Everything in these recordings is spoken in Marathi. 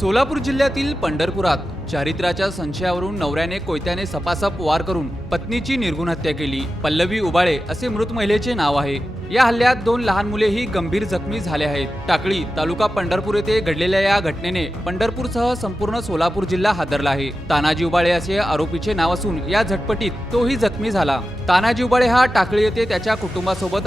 सोलापूर जिल्ह्यातील पंढरपुरात. चारित्र्याच्या संशयावरून नवऱ्याने कोयत्याने सपासप वार करून पत्नीची निर्गुण हत्या केली. पल्लवी उबाळे असे मृत महिलेचे नाव आहे. या हल्ल्यात दोन लहान मुलेही गंभीर जखमी झाले आहेत. टाकळी तालुका पंढरपूर येथे घडलेल्या या घटनेने पंढरपूरसह संपूर्ण सोलापूर जिल्हा हादरला आहे. तानाजी उबाळे असे आरोपीचे नाव असून या झटपटीत तोही जखमी झाला. तानाजी उबाळे हा टाकळी येथे त्याच्या कुटुंबासोबत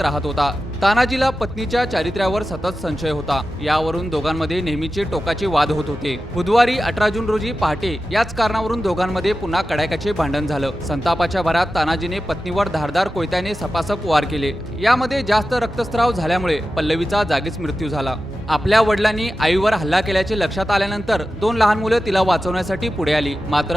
राहत होता. तानाजीला पत्नीच्या चारित्र्यावर सतत संशय होता. यावरून दोघांमध्ये नेहमीचे टोकाचे वाद होत होते. बुधवारी अठरा जून रोजी पहाटे याच कारणावरून दोघांमध्ये पुन्हा कडाक्याचे भांडण झालं. संतापाच्या भरात तानाजीने पत्नीवर धारदार कोयत्याने सपासप वार केले. यामध्ये जास्त रक्तस्राव झाल्यामुळे पल्लवीचा जागीच मृत्यू झाला. आपल्या वडिलांनी आईवर हल्ला केल्याचे लक्षात आल्यानंतर दोन लहान मुलं तिला वाचवण्यासाठी पुढे आली. मात्र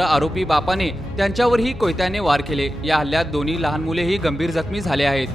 आरोपी बापाने त्यांच्यावरही कोयत्याने वार केले. या हल्ल्यात दोन्ही लहान मुलेही गंभीर जखमी झाले आहेत.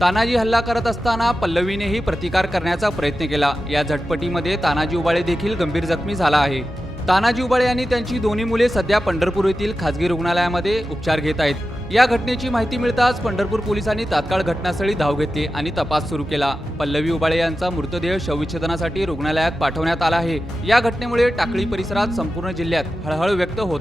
तानाजी हल्ला करत असताना पल्लवीनेही प्रतिकार करण्याचा प्रयत्न केला. या झटपटीमध्ये तानाजी उबाळे देखील गंभीर जखमी झाला आहे. तानाजी उबाळे यांनी त्यांची दोन्ही मुले सध्या पंढरपूर येथील खासगी रुग्णालयामध्ये उपचार घेत आहेत. या घटनेची माहिती मिळताच पंढरपूर पोलिसांनी तात्काळ घटनास्थळी धाव घेतली आणि तपास सुरू केला. पल्लवी उबाळे यांचा मृतदेह शवविच्छेदनासाठी रुग्णालयात पाठवण्यात आला आहे. या घटनेमुळे टाकळी परिसरात संपूर्ण जिल्ह्यात हळहळ व्यक्त होत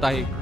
आहे.